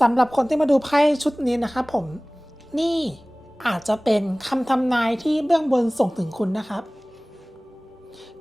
สำหรับคนที่มาดูไพ่ชุดนี้นะครับผมนี่อาจจะเป็นคำทำนายที่เบื้องบนส่งถึงคุณนะครับ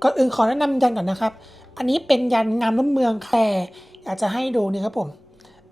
ก่อนอื่นขอแนะนำยันก่อนนะครับ อันนี้เป็นยันงามล้นเมืองแต่อยากจะให้ดูนี่ครับผม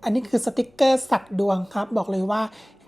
อันนี้คือสติกเกอร์สักดวงครับ บอกเลยว่า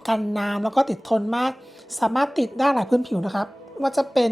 กันน้ำแล้วก็ติดทนมาก สามารถติดได้หลายพื้นผิวนะครับ ว่าจะเป็น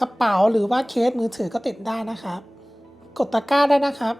กระเป๋าหรือว่าเคสมือถือก็ติดได้นะครับ กดตะกร้าได้นะครับ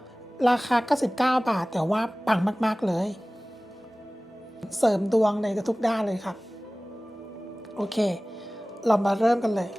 ราคา 99 บาทแต่ว่าปังมากๆเลย เสริมดวงในทุกด้านเลยครับ โอเค เรามาเริ่มกันเลย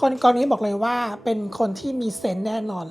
คนกรณีบอกเลยว่าเป็นคนที่มีเซนแน่นอน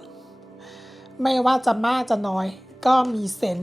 ไม่ว่าจะมากจะน้อย ก็มีเซน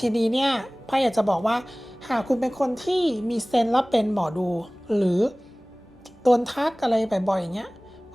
ทีนี้เนี่ยพ่ออยากจะบอกว่า หากคุณเป็นคนที่มีเซนแล้วเป็นหมอดู หรือโดนทักอะไรบ่อยๆอย่างเงี้ย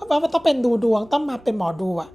ว่าว่าต้องเป็นดูดวงต้องมาเป็นหมอดูอะ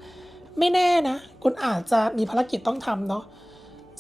ไม่แน่นะ คุณอาจจะมีภารกิจต้องทำเนาะ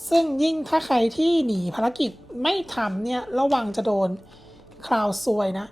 ซึ่งยิ่งถ้าใครที่หนีภารกิจไม่ทำเนี่ยระวังจะโดนคราวซวยนะ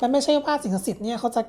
มันไม่ใช่ว่าสิ่งศักดิ์สิทธิ์เนี่ยเขาจะ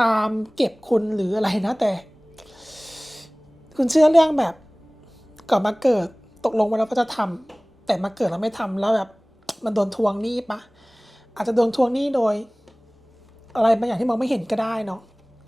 ตามเก็บคุณหรืออะไรนะแต่ คุณเชื่อเรื่องแบบก่อนมาเกิดตกลงมาแล้วก็จะทำแต่มาเกิดแล้วไม่ทำแล้วแบบมันโดนทวงหนี้ปะอาจจะโดนทวงหนี้โดย อะไรบางอย่างที่มองไม่เห็นก็ได้เนาะ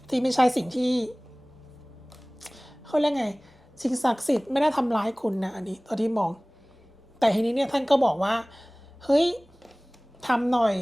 ที่ไม่ใช่สิ่งที่ เขาเรียกไงสิ่งศักดิ์สิทธิ์ไม่ได้ทำร้ายคุณนะอันนี้ตอนที่มอง แต่ทีนี้เนี่ยท่านก็บอกว่า เฮ้ยทำหน่อย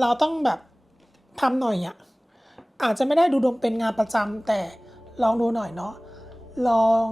เราต้องแบบทำหน่อยอะ่ะอาจจะไม่ได้ดูดวงเป็นงานประจำแต่ลองดูหน่อยเนาะลอง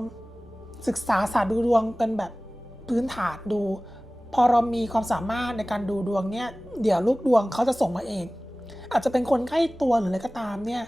ศึกษาศาสตร์ดูดวงเป็นแบบพื้นฐานดู พอเรามีความสามารถในการดูดวงเนี่ย เดี๋ยวลูกดวงเขาจะส่งมาเอง อาจจะเป็นคนใกล้ตัวหรืออะไรก็ตามเนี่ย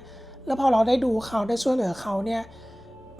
แล้วพอเราได้ดูเขาได้ช่วยเหลือเขาเนี่ย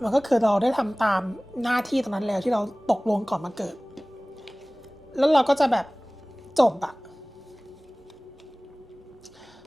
มันก็คือเราได้ทำตามหน้าที่ตรงนั้นแล้วที่เราตกลงก่อนมาเกิด แล้วเราก็จะแบบจบอะ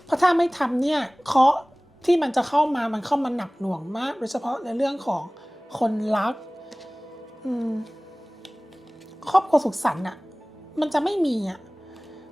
เพราะถ้าไม่ทำเนี่ยเคาะที่มันจะเข้ามามันเข้ามาหนักหน่วงมาก โดยเฉพาะในเรื่องของคนรักครอบครัวสุขสันต์อะมันจะไม่มีอะ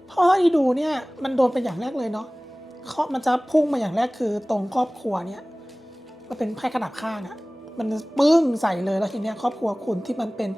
เพราะที่ดูเนี่ยมันโดนเป็นอย่างแรกเลยเนาะ เคาะมันจะพุ่งมาอย่างแรกคือตรงครอบครัวเนี่ยมันเป็นไพ่กระดับข้างอะมันปึ้งใส่เลยแล้วทีเนี้ยครอบครัวคุณที่มันเป็น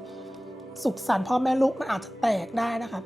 สุขสันต์พ่อแม่ลูกมันอาจจะแตกได้นะครับ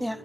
เนี่ย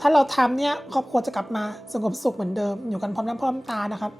ถ้าเราทำเนี่ยครอบครัวจะกลับมาสงบสุขเหมือนเดิม อยู่กันพร้อมหน้าพร้อมตานะครับ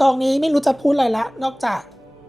กองนี้ไม่รู้จะพูดอะไรละ นอกจาก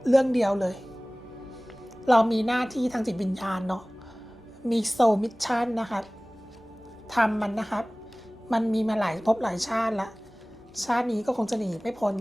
เรื่องเดียวเลย เรามีหน้าที่ทางจิตวิญญาณเนาะมีโซมิชชั่นนะครับทำมันนะครับ มันมีมาหลายภพหลายชาติละชาตินี้ก็คงจะหนีไม่พ้น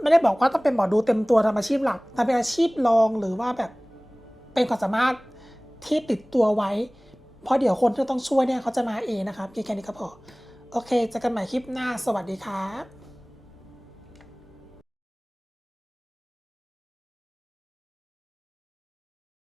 ไม่ได้บอกว่าต้องเป็นหมอดูเต็มตัวทำอาชีพหลักทำเป็นอาชีพรองหรือว่าแบบเป็นความสามารถที่ติดตัวไว้ เพราะเดี๋ยวคนที่ต้องช่วยเนี่ยเขาจะมาเองนะครับพี่แค่นี้ก็พอ โอเคเจอกันใหม่คลิปหน้า สวัสดีครับ